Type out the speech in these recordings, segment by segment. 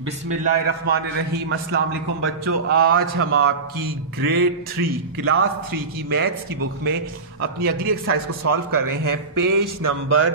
बिस्मिल्लाहिर्रहमानिर्रहीम अस्सलाम वालेकुम बच्चों। आज हम आपकी ग्रेड थ्री क्लास थ्री की मैथ्स की बुक में अपनी अगली एक्सरसाइज को सॉल्व कर रहे हैं पेज नंबर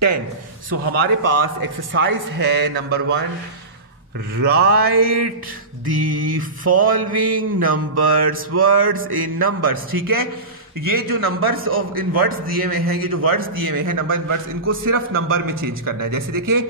टेन सो हमारे पास एक्सरसाइज है number one write the following numbers words in numbers ठीक है? ये जो नंबर्स ऑफ़ इन वर्ड्स दिए हुए हैं, ये जो वर्ड्स दिए हुए हैं नंबर इन वर्ड्स इनको सिर्फ़ नंबर में चेंज करना है। जैसे देखिए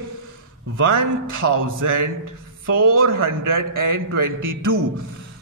one thousand four hundred and twenty two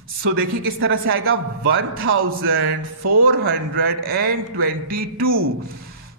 so देखिए किस तरह से आएगा? One thousand four hundred and twenty two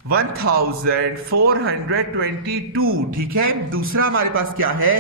one thousand four hundred twenty two ठीक है? दूसरा हमारे पास क्या है?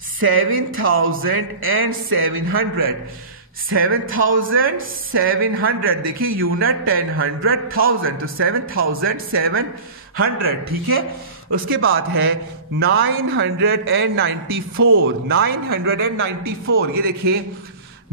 Seven thousand and seven thousand seven hundred देखिए यूनिट टेन हंड्रेड थाउज़ेंड तो सेवन थाउज़ेंड सेवन हंड्रेड ठीक है? उसके बाद है nine hundred and ninety four nine hundred and ninety four ये देखिए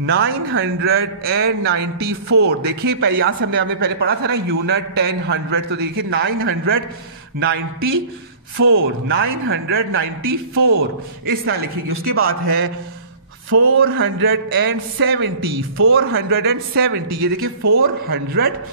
nine hundred and ninety four देखिए यहाँ से हमने हमने पहले पढ़ा था ना यूनिट टेन हंड्रेड तो देखिए nine hundred ninety four nine hundred ninety four इस तरह लिखेंगे। उसके बाद है four hundred and seventy, four hundred and seventy, ये देखिए four hundred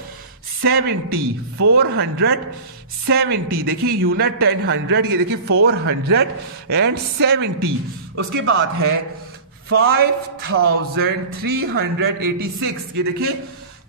seventy, four hundred seventy, देखिए यूनिट टेन हंड्रेड, ये देखिए फोर हंड्रेड एंड सेवेंटी। उसके बाद है five thousand three hundred eighty six, ये देखिए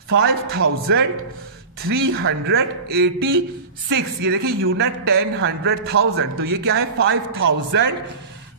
five thousand three hundred eighty six, ये देखिए यूनिट टेन हंड्रेड थाउज़ेंड। तो ये क्या है? Five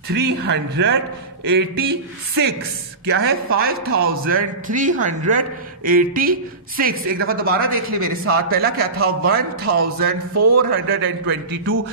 thousand three hundred eighty six क्या है? Five thousand three hundred eighty six एक दफ़ा दोबारा देख ले मेरे साथ। पहला क्या था? One thousand four hundred and twenty two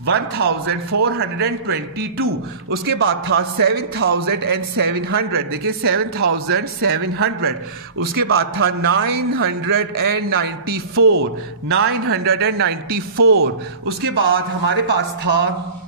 one thousand four hundred and twenty two उसके बाद था seven thousand and seven hundred देखिए सेवन थाउज़ेंड सेवन हंड्रेड उसके बाद था nine hundred and ninety four nine hundred and ninety four उसके बाद हमारे पास था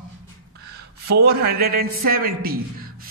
four hundred and seventy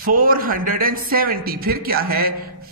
four क्या है?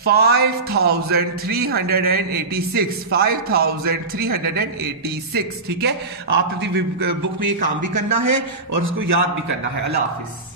Five thousand three hundred and eighty six five thousand three hundred and eighty six ठीक है? आप अपनी बुक में ये काम भी करना है और उसको याद भी करना है। अल्लाह हाफिज।